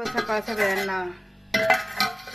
पण सकाळ सगळ्यांना.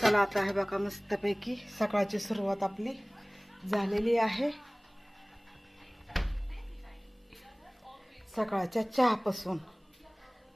चला आता आहे बघा मस्तपैकी सकाळची सुरुवात आपली झालेली आहे. सकाळच्या चहापासून.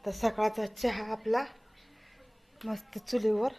तर सकाळचा चहा आपला मस्त चुलीवर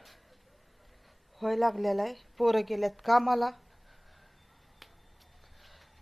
व्हायला लागलेला आहे. पोरं गेल्यात कामाला.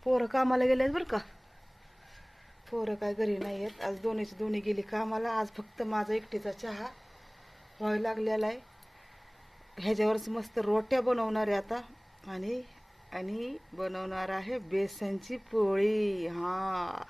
पोरं कामाला गेल्यात बरं का? पोरं काय घरी नाही आहेत आज दोन्हीची दोन्ही गेली कामाला. आज फक्त माझा एकटीचा चहा. व्हायला लागलेला आहे. ह्याच्यावरच मस्त रोट्या बनवणार आहे आता. आणि आणि बनवणार आहे बेसनची पोळी. हां.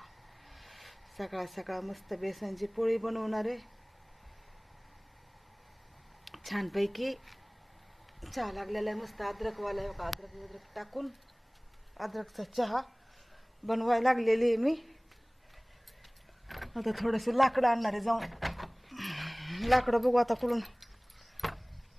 सकाळ सकाळ मस्त बेसनची पोळी बनवणार आहे. छानपैकी चहा लागलेला आहे. मस्त अद्रकवाला आहे अद्रक अद्रक टाकून अद्रकचा चहा बनवायला लागलेली आहे मी. आता थोडंसं लाकडं आणणार आहे जाऊन. लाकडं बघू आता कुठून.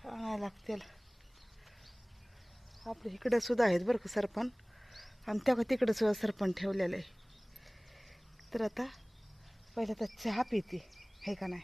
आणायला लागतील. आपल्या इकडं सुद्धा आहेत बरं का सरपण आणि त्या तिकडं सुद्धा सरपण ठेवलेलं आहे. तर आता पहिलं तर चहा पिते. हे का नाही?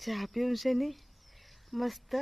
चहा पिऊन शनी मस्त.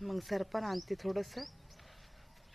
मग सरपण आणते थोडंसं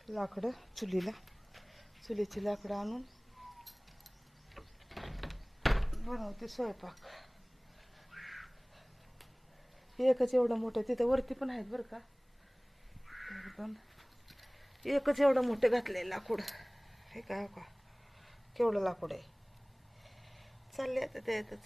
लाकडं चुलीला. चुलीची लाकडं आणून बनवते स्वयंपाक. एकच एवढं मोठं तिथं वरती पण आहेत बरं का? एक एकच एवढं मोठं घातलंय लाकूड. हे काय हो का? केवढं लाकूड आहे? चालले आता ते येतच.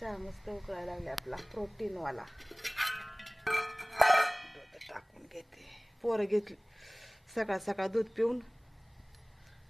चहा मस्त उकळायला लागले आपला प्रोटीनवाला दूध टाकून घेते. पोरं घेतली. सकाळ सकाळ दूध पिऊन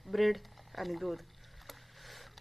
ब्रेड आणि दूध.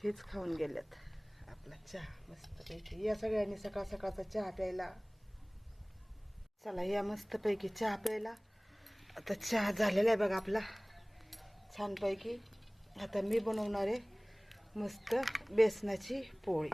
हेच खाऊन गेल्यात. आपला चहा मस्तपैकी या सगळ्यांनी सकाळ सकाळचा चहा प्यायला. चला या मस्तपैकी चहा प्यायला. आता चहा झालेला आहे बघा आपला. छानपैकी आता मी बनवणार आहे मस्त बेसनाची पोळी.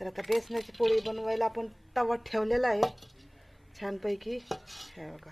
तर आता बेसनाची पोळी बनवायला आपण तवा ठेवलेला आहे. छानपैकी हे बघा.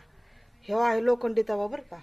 हे आहे लोखंडी तवा बरं का.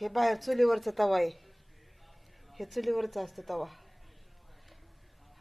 हे बाहेर चुलीवरचा तवा आहे. हे चुलीवरचा असतो तवा.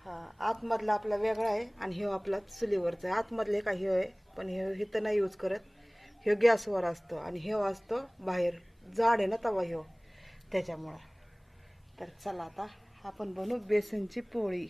हा आतमधला आपला वेगळा आहे आणि हे आपला चुलीवरचा आहे. आतमधले का हे आहे पण हे इथं नाही यूज करत. हे गॅसवर असतो आणि हे असतो बाहेर. जाड आहे ना तवा ह्यो त्याच्यामुळं. तर चला आता आपण बनवू बेसनची पोळी.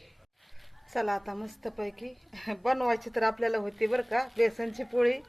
चला आता मस्तपैकी बनवायची तर आपल्याला होती बरं का बेसनची पोळी.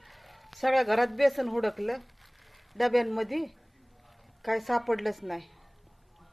सगळ्या घरात बेसन हुडकलं. डब्यांमध्ये काय सापडलंच नाही.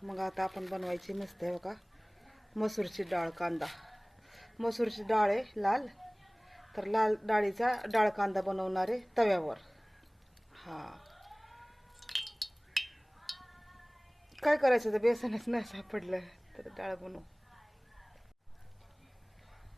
मग आता आपण बनवायची मस्त आहे का मसूरची डाळ कांदा. मसूरची डाळ आहे लाल. तर लाल डाळीचा डाळ कांदा बनवणार आहे तव्यावर. हां. काय करायचं तर बेसनच नाही सापडलं. तर डाळ बनवू.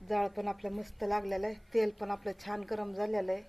जाळ पण आपलं मस्त लागलेलं आहे. तेल पण आपलं छान गरम झालेलं आहे.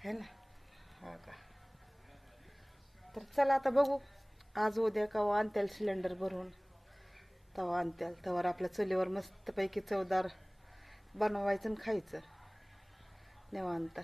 है ना? हा का? तर चला आता बघू. आज उद्या कवा आणत्याल सिलेंडर भरून. तवा आणत्याल. तवर आपल्या चुलीवर मस्तपैकी चवदार बनवायचं आणि खायचं. निवांत.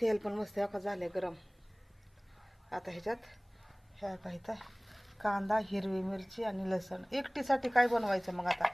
तेल पण मस्त एका झाले गरम. आता ह्याच्यात ह्या काय इथं कांदा हिरवी मिरची आणि लसण. एकटीसाठी काय बनवायचं मग आता?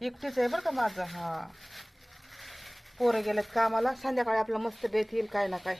एकटीच आहे बरं का माझं? हां. पोरं गेलेत कामाला. संध्याकाळी आपलं मस्त बेत येईल काय ना काय.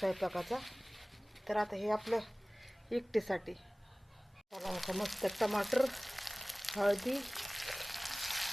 स्वयंपाकाचा. तर आता हे आपलं एकटीसाठी. त्याला आता मस्त टमाटर हळदी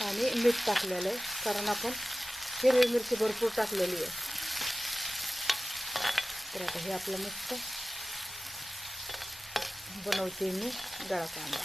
आणि मीठ टाकलेलं आहे. कारण आपण हिरवी मिरची भरपूर टाकलेली आहे. तर आता हे आपलं मस्त बनवते मी डाळ कांदा.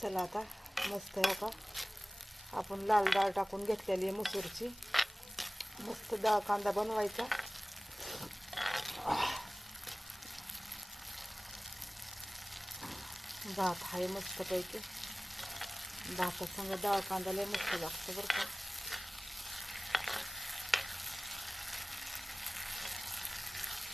चला आता मस्त आहे का आपण लाल डाळ टाकून घेतलेली आहे मसूरची. मस्त डाळ कांदा बनवायचा. भात आहे मस्तपैकी. भातासंग डाळ कांदा लय मस्त लागतं बरं का.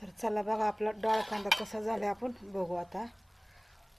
तर चला बघा आपला डाळ कांदा कसा झाला आपण बघू आता.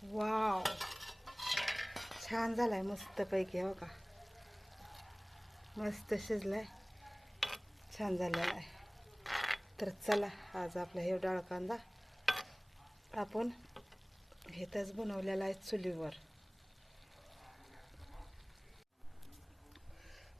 वाव. छान झालाय मस्तपैकी हो का. मस्त शिजलाय. छान झालेला आहे. तर चला आज आपला हे डाळ कांदा आपण हेतच बनवलेला आहे चुलीवर.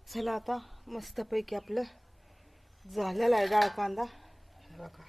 चला आता मस्तपैकी आपलं झालेला आहे डाळ कांदा. बघा.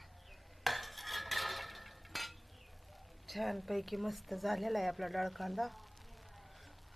छानपैकी मस्त झालेला आहे आपला डाळ कांदा.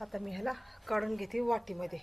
आता मी ह्याला काढून घेते वाटीमध्ये.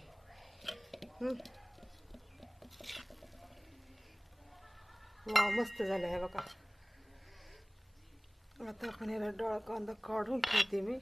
वा मस्त झालं आहे बघा. आता आपण याला डोळा कांदा काढून ठेवते मी.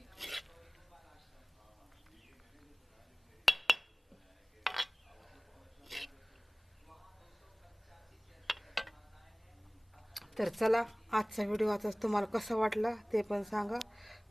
तर चला आजचा व्हिडिओ आता तुम्हाला कसा वाटला ते पण सांगा.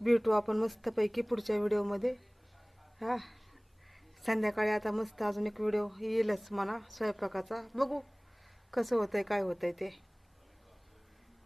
भेटू आपण मस्तपैकी पुढच्या व्हिडिओमध्ये. हां. संध्याकाळी आता मस्त अजून एक व्हिडिओ येईलच म्हणा स्वयंपाकाचा. बघू कसं होतंय काय होतंय ते.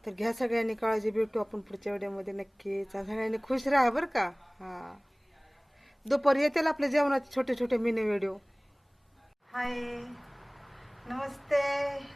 तर घ्या सगळ्यांनी काळजी भेटू आपण पुढच्या व्हिडिओमध्ये नक्कीच. सगळ्यांनी खुश राहा बरं का. हां. दुपारी येतील आपल्या जेवणाचे छोटे छोटे मिनी व्हिडिओ हाय. नमस्ते.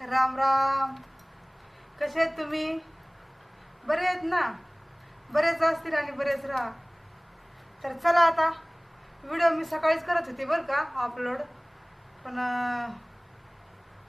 राम राम. कसे आहेत तुम्ही? बरे आहेत ना? बरेच असतील आणि बरेच राहा. तर चला आता. व्हिडिओ मी सकाळीच करत होते बरं का अपलोड पण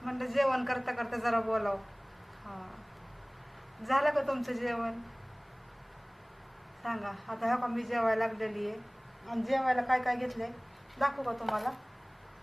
म्हणलं जेवण करता करता जरा बोलाव. हां. झालं का तुमचं जेवण? सांगा आता हा का मी जेवायला लागलेली आहे. आणि जेवायला काय काय घेतलं आहे दाखवू का तुम्हाला?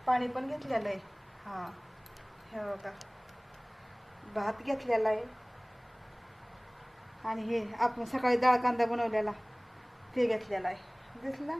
पाणी पण घेतलेलं आहे. हां. हे बघा. भात घेतलेला आहे. आणि हे आपण सकाळी डाळ कांदा बनवलेला. ते घेतलेला आहे. दिसला?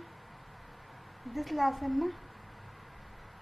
दिसला असेल ना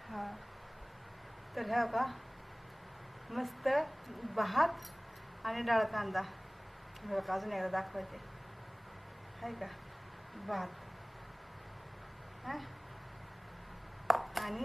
हां तर ह्या का मस्त भात आणि डाळ कांदा. हे बघा अजून एकदा दाखवायचे? आहे का? भात. हां? आणि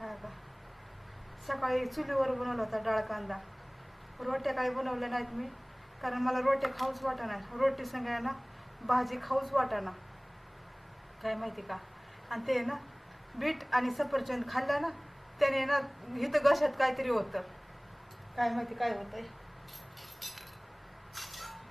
हा का? सकाळी चुलीवर बनवला होता डाळ कांदा. रोट्या काही बनवल्या नाहीत मी कारण मला रोट्या खाऊच वाटणार. रोटी ना भाजी खाऊच वाटाणा काय माहिती का? आणि ते ना बीट आणि सफरचंद खाल्ला ना त्याने ना इथं घशात काहीतरी होतं. काय माहिती काय होतंय.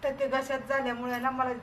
तर ते घशात झाल्यामुळे ना मला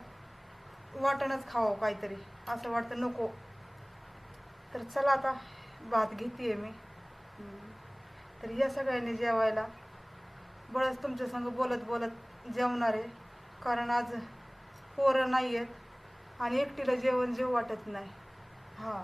वाटणच खावं काहीतरी. असं वाटतं नको. तर चला आता भात घेते मी. तर या सगळ्यांनी जेवायला. बळच तुमच्या संग बोलत बोलत जेवणार आहे. कारण आज पोरं नाही आहेत आणि एकटीला जेवण जेव वाटत नाही. हां.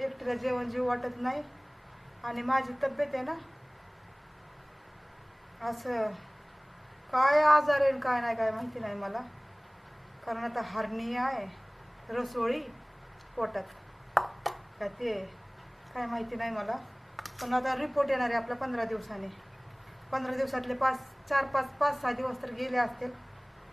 एकटीला जेवण जेव वाटत नाही. आणि माझी तब्येत आहे ना. असं काय आजार आहे काय नाही काय माहिती नाही मला. कारण आता हरनिया आहे. रसोळी पोटात. काय ते काय माहिती नाही मला. पण आता रिपोर्ट येणार आहे आपला पंधरा दिवसाने. पंधरा दिवसातले पाच चार पाच पाच सहा दिवस तर गेले असतील.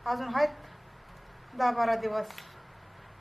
अजून आहेत. दहा बारा दिवस.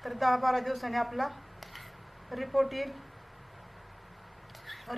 तर दहा बारा दिवसांनी आपला रिपोर्ट येईल.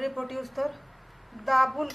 रिपोर्ट येऊस तर दाबून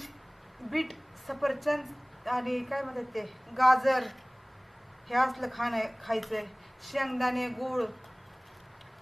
बीट सफरचंद आणि काय म्हणतात ते गाजर हे असलं खाणं आहे खायचं आहे शेंगदाणे गूळ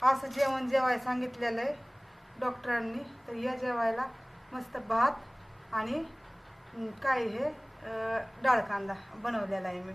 असं जेवण जेवाय सांगितलेलं आहे डॉक्टरांनी. तर या जेवायला मस्त भात आणि काय हे डाळ कांदा बनवलेला आहे मी.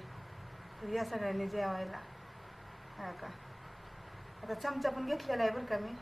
तर या सगळ्यांनी जेवायला. हा का? आता चमचा पण घेतलेला आहे बरं का मी.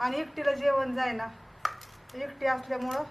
आणि एकटीला जेवण जाय ना. एकटी असल्यामुळं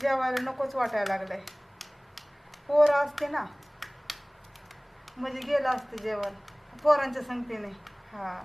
जेवायला नकोच वाटायला लागलंय. पोरं असते ना. म्हणजे गेलं असतं जेवण. पोरांच्या संगतीने. हां.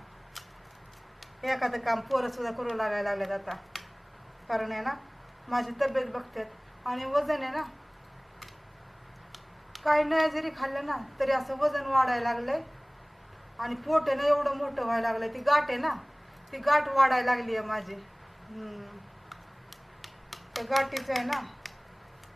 एखादं काम पोरंसुद्धा करू लागायला लागलेत आता. कारण आहे ना माझी तब्येत बघतात आणि वजन आहे ना काही नाही जरी खाल्लं ना तरी असं वजन वाढायला लागलंय. आणि पोट आहे ना एवढं मोठं व्हायला लागलंय. ती गाठ आहे ना ती गाठ वाढायला लागली आहे माझी. त्या गाठीचं आहे ना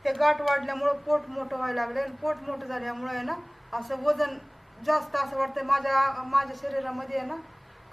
ते गाठ वाढल्यामुळं पोट मोठं व्हायला लागलं आणि पोट मोठं झाल्यामुळं आहे ना असं वजन जास्त असं वाटतंय माझ्या माझ्या शरीरामध्ये आहे ना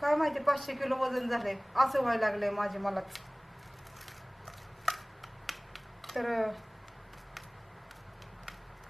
काय माहिती पाचशे किलो वजन झालंय. असं व्हायला लागलंय माझे मला तर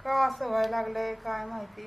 का असं व्हायला आहे काय माहिती?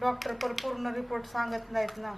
डॉक्टर पण पूर्ण रिपोर्ट सांगत नाहीत ना.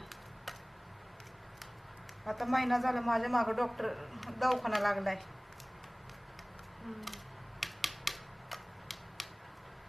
आता महिना झाला माझ्या मागं डॉक्टर दवाखाना लागलाय.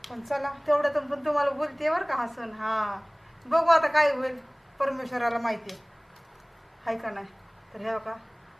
पण चला तेवढं तर पण तुम्हाला बोलते बरं का हसन हा. बघू आता काय होईल. परमेश्वराला माहिती आहे. का नाही? तर हे का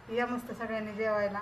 या मस्त सगळ्यांनी जेवायला.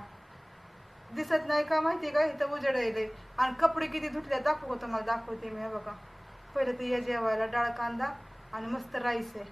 दिसत नाही का माहिती का? इथं उजेड येईल आणि कपडे किती धुतले दाखवू तुम्हाला दाखवते मी बघा. पहिलं तर या जेवायला डाळ कांदा आणि मस्त राईस आहे.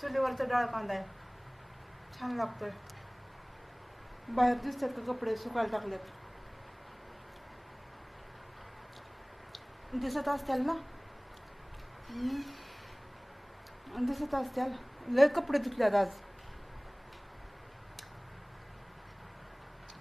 चुलीवरचा डाळ कांदा आहे. छान लागतोय. बाहेर दिसतात का कपडे? सुकायला टाकलेत. दिसत असतील ना? दिसत असतील. लय कपडे धुतल्यात आज.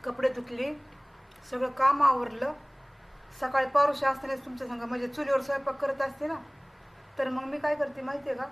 कपडे धुतले सगळं काम आवरलं. सकाळी पारुशी असतानाच तुमच्या सांगा म्हणजे चुलीवर स्वयंपाक करत असते ना? तर मग मी काय करते माहिती आहे का?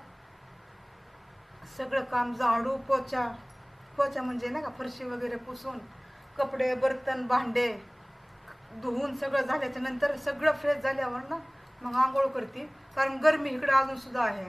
सगळं काम झाडू पोचा पोचा म्हणजे ना का फरशी वगैरे पुसून कपडे बर्तन भांडे धुवून सगळं झाल्याच्यानंतर सगळं फ्रेश झाल्यावर ना मग आंघोळ करते. कारण गरमी इकडं अजून सुद्धा आहे.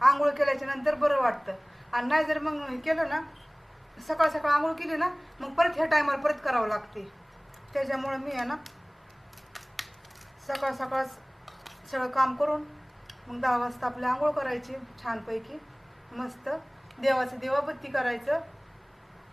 आंघोळ केल्याच्यानंतर बरं वाटतं. आणि नाही जर मग हे केलं ना सकाळ सकाळ आंघोळ केली ना मग परत ह्या टायमाला परत करावं लागते. त्याच्यामुळं मी आहे ना सकाळ सकाळ सगळं काम करून मग दहा वाजता आपली आंघोळ करायची छानपैकी मस्त. देवाचं देवाबत्ती करायचं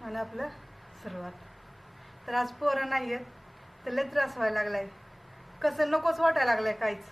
आणि आपलं सुरुवात. तर आज पोरं नाही आहेत तर लय त्रास व्हायला लागलाय. कसं नकोच वाटायला लागलाय काहीच.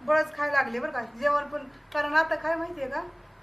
बळच खायला लागले बरं का. जेवण पण कारण आता काय माहिती आहे का?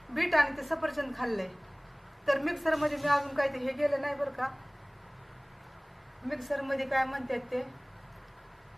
बीट आणि ते सफरचंद खाल्लंय. तर मिक्सरमध्ये मी अजून काही ते हे गेलं नाही बरं का. मिक्सरमध्ये काय म्हणतात ते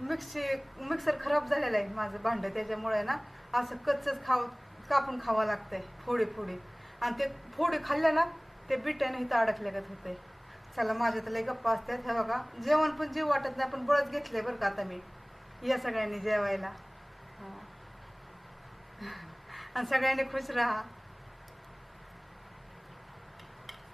मिक्सी मिक्सर खराब झालेलं आहे माझं भांडं त्याच्यामुळे ना असं कच्चच खाव कापून खावं लागतंय फोडी फोडी. आणि ते फोडी खाल्ल्या ना ते बिट्याने इथं अडकल्यागत होते चला माझ्या तर लई गप्पा असतात हे बघा. जेवण पण जीव वाटत नाही पण बळच घेतलंय बरं का आता मी. या सगळ्यांनी जेवायला. आणि सगळ्यांनी खुश राहा.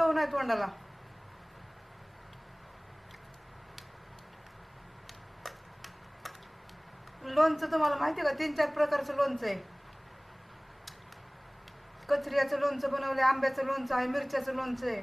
चव नाही तोंडाला. लोणचं तुम्हाला माहिती आहे का? तीन चार प्रकारचं लोणचं आहे. कचऱ्याचं लोणचं बनवलंय आंब्याचं लोणचं आहे मिरच्याचं लोणचं आहे.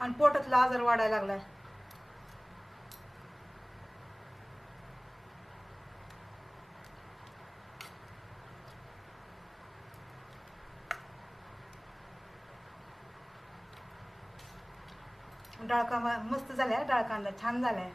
आणि पोटातला आजार वाढायला लागलाय. डाळ कांदा मस्त झालाय डाळ कांदा छान झालाय.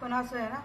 पण असं आहे ना.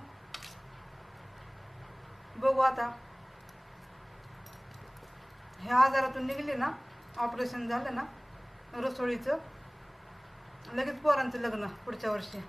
बघू आता. ह्या आजारातून निघली ना ऑपरेशन झालं ना रसोळीचं. लगेच पोरांचं लग्न पुढच्या वर्षी.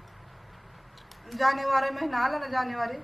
जानेवारी महिना आला ना जानेवारी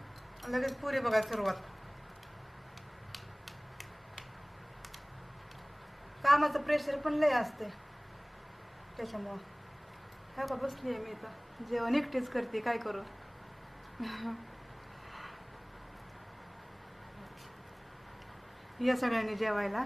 लगेच पुरी बघायला सुरुवात. कामाचं प्रेशर पण लय असते त्याच्यामुळं. हा का बसली आहे मी तर जेवण एकटीच करते काय करू? या सगळ्यांनी जेवायला.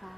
हां.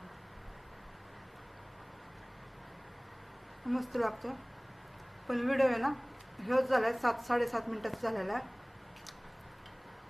मस्त लागतो पण व्हिडिओ आहे ना ह्योच झाला आहे सात साडेसात मिनटाचा झालेला आहे.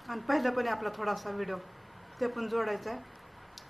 आणि पहिलं पण आहे आपला थोडासा व्हिडिओ ते पण जोडायचा आहे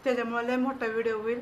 त्याच्यामुळे लय मोठा व्हिडिओ होईल.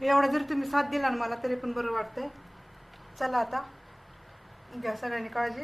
एवढा जर तुम्ही साथ दिला ना मला तरी पण बरं वाटतंय. चला आता घ्या सगळ्यांनी काळजी.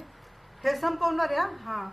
हे संपवणार या हां.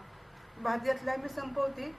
भात घेतलाय मी संपवती.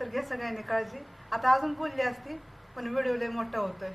तर घ्या सगळ्यांनी काळजी. आता अजून बोलली असती पण व्हिडिओ लय मोठा होतोय.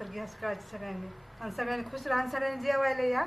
तर घ्या काळजी सगळ्यांनी. आणि सगळ्यांनी खुश राहा आणि सगळ्यांनी जेवायला या.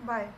बाय.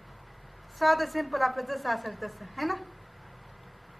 साधं सिंपल आपलं जसं असेल तसं. है ना?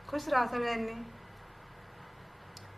खुश राहा सगळ्यांनी.